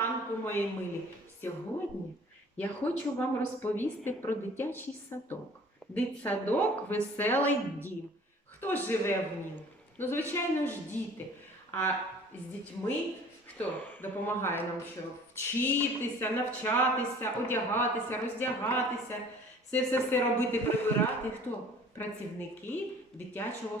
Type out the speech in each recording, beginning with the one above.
ранку, мої милі! Сьогодні я хочу вам розповісти про дитячий садок. Дитсадок веселий дім. Хто живе в нім? Ну, звичайно ж, діти. А з дітьми хто допомагає нам що? Вчитися, навчатися, одягатися, роздягатися, все все все робити, прибирати. Хто? Працівники дитячого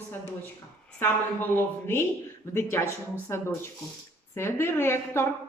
садочка. Саме головний в дитячому садочку це директор.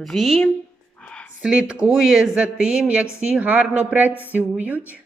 Він слідкує за тим, як всі гарно працюють,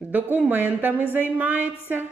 документами займається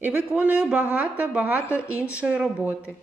і виконує багато-багато іншої роботи.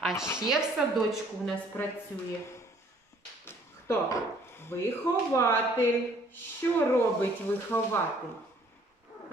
А ще в садочку у нас працює. Хто? Вихователь. Що робить вихователь?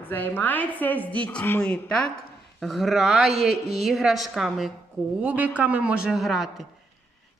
Займається з дітьми, так? Грає іграшками, кубиками може грати,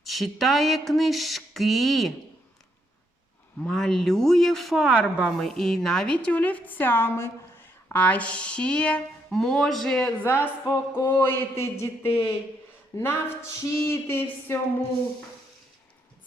читає книжки, малює фарбами і навіть олівцями. А ще може заспокоїти дітей, навчити всьому.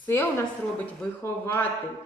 Це у нас робить вихователь.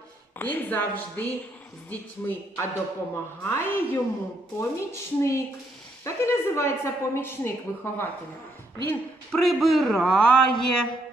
Він завжди з дітьми, а допомагає йому помічник. Так і називається помічник вихователя. Він прибирає.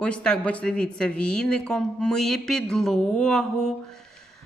Ось так, бачите, дивіться, віником, миє підлогу,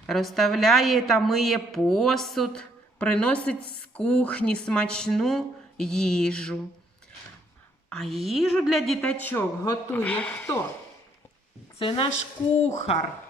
розставляє та миє посуд, приносить з кухні смачну їжу. А їжу для діточок готує хто? Це наш кухар.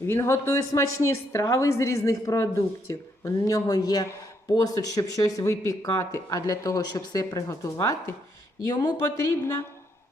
Він готує смачні страви з різних продуктів. У нього є посуд, щоб щось випікати, а для того, щоб все приготувати, йому потрібна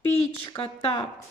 пічка. так.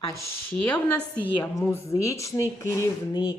А ще в нас є музичний керівник.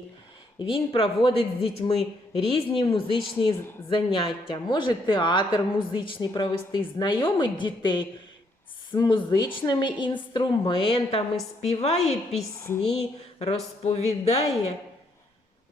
Він проводить з дітьми різні музичні заняття. Може театр музичний провести, знайомить дітей з музичними інструментами, співає пісні, розповідає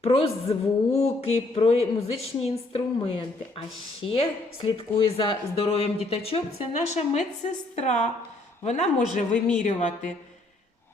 про звуки, про музичні інструменти. А ще слідкує за здоров'ям діточок. Це наша медсестра. Вона може вимірювати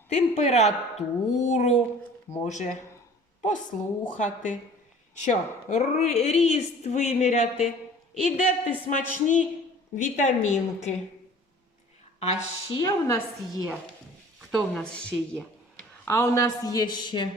температуру, може послухати, що ріст виміряти і дати смачні вітамінки. А ще у нас є. Хто в нас ще є? А у нас є ще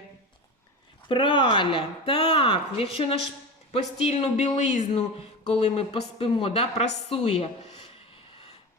праля. Так, якщо наш постільну білизну, коли ми поспимо, да, прасує.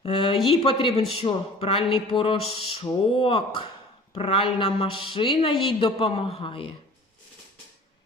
Е, їй потрібен що? Пральний порошок, пральна машина їй допомагає.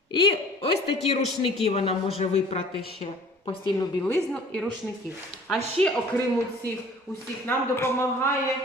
І ось такі рушники вона може випрати ще. Постільну білизну і рушники. А ще, окрім цих усіх, нам допомагає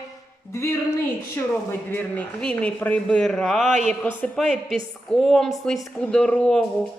двірник. Що робить двірник? Він і прибирає, посипає піском слизьку дорогу.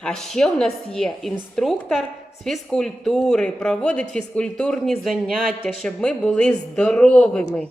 А ще у нас є інструктор з фізкультури, проводить фізкультурні заняття, щоб ми були здоровими.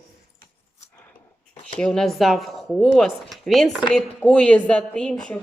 Ще у нас завхоз. Він слідкує за тим, щоб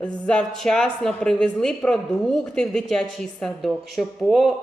завчасно привезли продукти в дитячий садок, щоб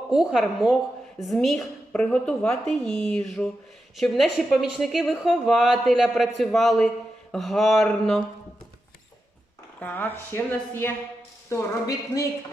кухар мог, зміг приготувати їжу, щоб наші помічники вихователя працювали гарно. Так, ще в нас є хто? робітник.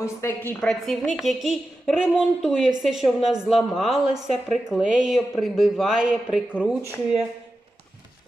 Ось такий працівник, який ремонтує все, що в нас зламалося, приклеює, прибиває, прикручує.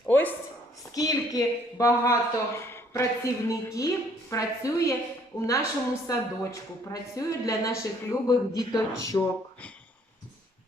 Ось скільки багато працівників працює у нашому садочку, працює для наших любих діточок.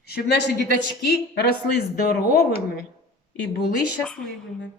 Щоб наші діточки росли здоровими і були щасливими.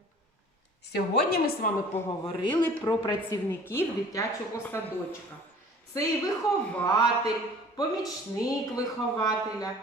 Сьогодні ми з вами поговорили про працівників дитячого садочка. Це і вихователь, помічник вихователя,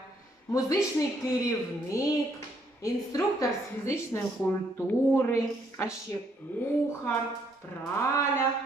музичний керівник, інструктор з фізичної культури, а ще кухар, праля,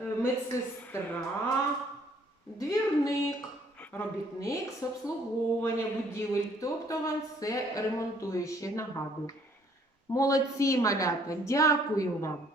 е, медсестра, двірник, робітник з обслуговування будівель. Тобто вам все ремонтує, ще нагадую. Молодці, малята, дякую вам.